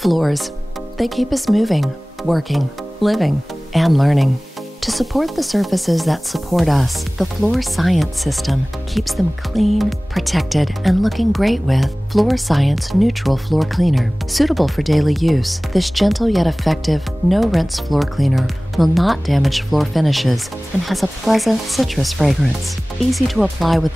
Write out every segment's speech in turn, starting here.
Floors. They keep us moving, working, living, and learning. To support the surfaces that support us, the Floor Science system keeps them clean, protected, and looking great with Floor Science Neutral Floor Cleaner. Suitable for daily use, this gentle yet effective, no rinse floor cleaner will not damage floor finishes and has a pleasant citrus fragrance. Easy to apply with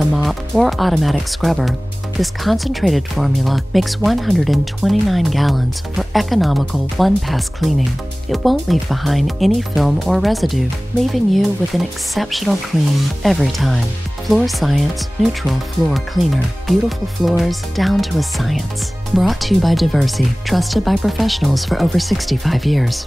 a mop or automatic scrubber, this concentrated formula makes 129 gallons for economical one pass cleaning. It won't leave behind any film or residue, leaving you with an exceptional clean every time. Floor Science Neutral Floor Cleaner. Beautiful floors down to a science. Brought to you by Diversey, trusted by professionals for over 65 years.